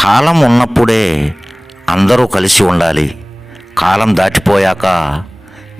కాలం ఉన్నప్పుడే అందరూ కలిసి ఉండాలి. కాలం దాటిపోయాక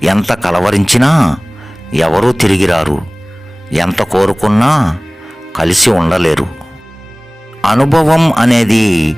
ఎంత కలవరించినా ఎవరూ తిరిగి రారు. ఎంత కోరుకున్నా కలిసి ఉండలేరు. అనుభవం అనేది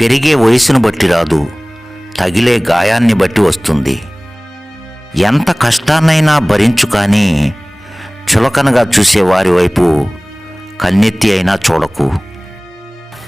పెరిగే వయసును బట్టి రాదు. తగిలే గాయాన్ని బట్టి వస్తుంది. ఎంత కష్టాన్నైనా భరించు కానీ చులకనగా చూసే వారి వైపు కన్నెత్తి అయినా చూడకు.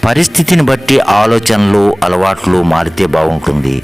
పరిస్థితిని బట్టి ఆలోచనలు అలవాట్లు మారితే బాగుంటుంది.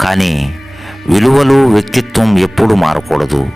కానీ విలువలు వ్యక్తిత్వం ఎప్పుడు మారకూడదు.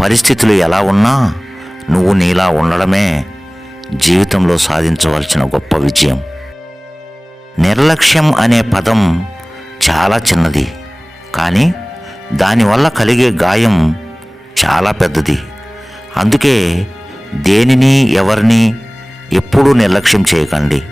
పరిస్థితులు ఎలా ఉన్నా నువ్వు నీలా ఉండడమే జీవితంలో సాధించవలసిన గొప్ప విజయం. నిర్లక్ష్యం అనే పదం చాలా చిన్నది. కానీ దానివల్ల కలిగే గాయం చాలా పెద్దది. అందుకే దేనిని ఎవరిని ఎప్పుడూ నిర్లక్ష్యం చేయకండి.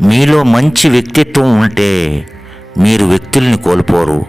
మీలో మంచి వ్యక్తిత్వం ఉంటే మీరు వ్యక్తుల్ని కోల్పోరు.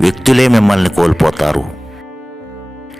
వ్యక్తులే మిమ్మల్ని కోల్పోతారు.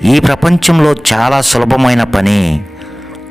ఈ ప్రపంచంలో చాలా సులభమైన పని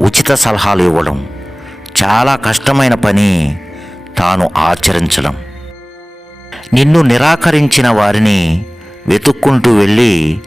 ఉచిత సలహాలు ఇవ్వడం. చాలా కష్టమైన పని తాను ఆచరించడం. నిన్ను నిరాకరించిన వారిని వెతుక్కుంటూ వెళ్ళి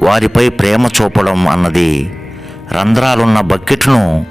వారిపై ప్రేమ చూపడం అన్నది రంధ్రాలున్న బకెట్ను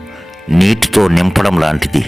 నీటితో నింపడం లాంటిది.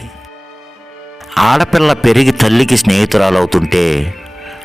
ఆడపిల్ల పెరిగి తల్లికి స్నేహితురాలవుతుంటే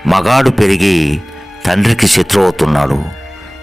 మగాడు పెరిగి తండ్రికి శత్రువు అవుతున్నాడు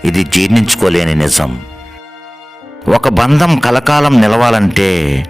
ఇది జీర్ణించుకోలేని నిజం. ఒక బంధం కలకాలం నిలవాలంటే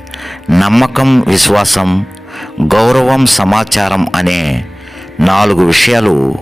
నమ్మకం విశ్వాసం గౌరవం సమాచారం అనే నాలుగు విషయాలు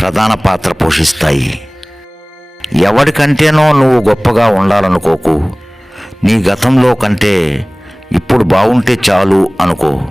ప్రధాన పాత్ర పోషిస్తాయి. ఎవరికంటేనో నువ్వు గొప్పగా ఉండాలనుకోకు. నీ గతంలో కంటే ఇప్పుడు బాగుంటే చాలు అనుకో.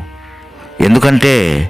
ఎందుకంటే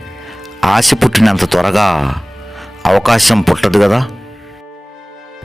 ఆశ పుట్టినంత త్వరగా అవకాశం పుట్టదు కదా.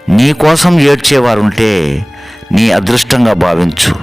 నీ కోసం ఏడ్చేవారుంటే నీ అదృష్టంగా భావించు.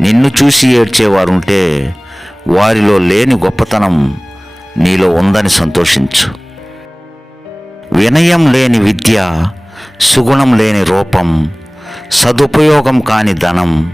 నిన్ను చూసి ఏడ్చేవారుంటే వారిలో లేని గొప్పతనం నీలో ఉందని సంతోషించు. వినయం లేని విద్య సుగుణం లేని రూపం సదుపయోగం కాని ధనం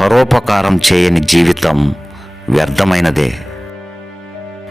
పరోపకారం చేయని జీవితం వ్యర్థమైనదే.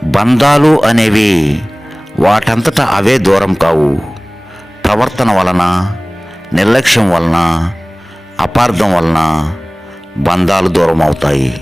బంధాలు అనేవి వాటంతట అవే దూరం కావు. ప్రవర్తన వలన నిర్లక్ష్యం వలన అపార్థం వలన బంధాలు దూరం అవుతాయి.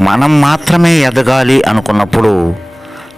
మనం మాత్రమే ఎదగాలి అనుకున్నప్పుడు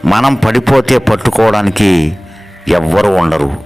మనం పడిపోతే పట్టుకోవడానికి ఎవ్వరూ ఉండరు.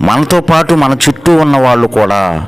మనతో పాటు మన చుట్టూ ఉన్న వాళ్ళు కూడా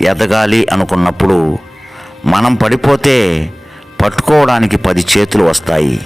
ఎదగాలి అనుకున్నప్పుడు మనం పడిపోతే పట్టుకోవడానికి పది చేతులు వస్తాయి.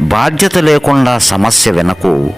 బాధ్యత లేకుండా సమస్య వినకు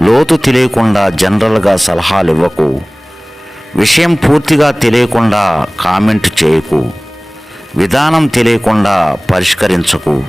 లోతు తెలియకుండా జనరల్గా సలహాలు ఇవ్వకు విషయం పూర్తిగా తెలియకుండా కామెంట్ చేయకు విధానం తెలియకుండా పరిష్కరించకు.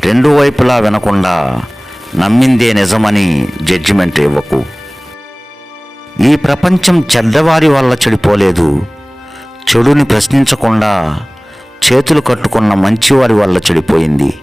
రెండు వైపులా వినకుండా నమ్మిందే నిజమని జడ్జిమెంట్ ఇవ్వకు. ఈ ప్రపంచం చెడ్డవారి వల్ల చెడిపోలేదు. చెడుని ప్రశ్నించకుండా చేతులు కట్టుకున్న మంచివారి వల్ల చెడిపోయింది.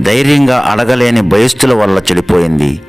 ధైర్యంగా అడగలేని భయస్థుల వల్ల చెడిపోయింది.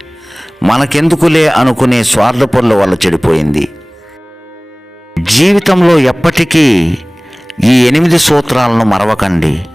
మనకెందుకులే అనుకునే స్వార్థపరుల వల్ల చెడిపోయింది. జీవితంలో ఎప్పటికీ ఈ ఎనిమిది సూత్రాలను మరవకండి.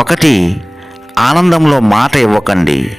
ఒకటి ఆనందంలో మాట ఇవ్వకండి.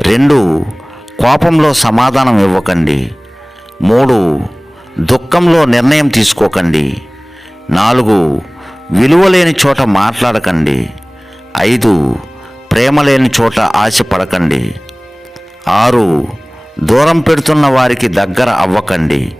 రెండు కోపంలో సమాధానం ఇవ్వకండి. మూడు దుఃఖంలో నిర్ణయం తీసుకోకండి. నాలుగు విలువలేని చోట మాట్లాడకండి. ఐదు ప్రేమ లేని చోట ఆశపడకండి. ఆరు దూరం పెడుతున్న వారికి దగ్గర అవ్వకండి.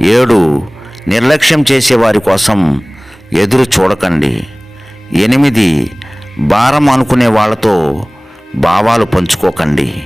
ఏడు నిర్లక్ష్యం చేసే వారి కోసం ఎదురు చూడకండి. ఎనిమిది భారం అనుకునే వాళ్ళతో భావాలు పంచుకోకండి.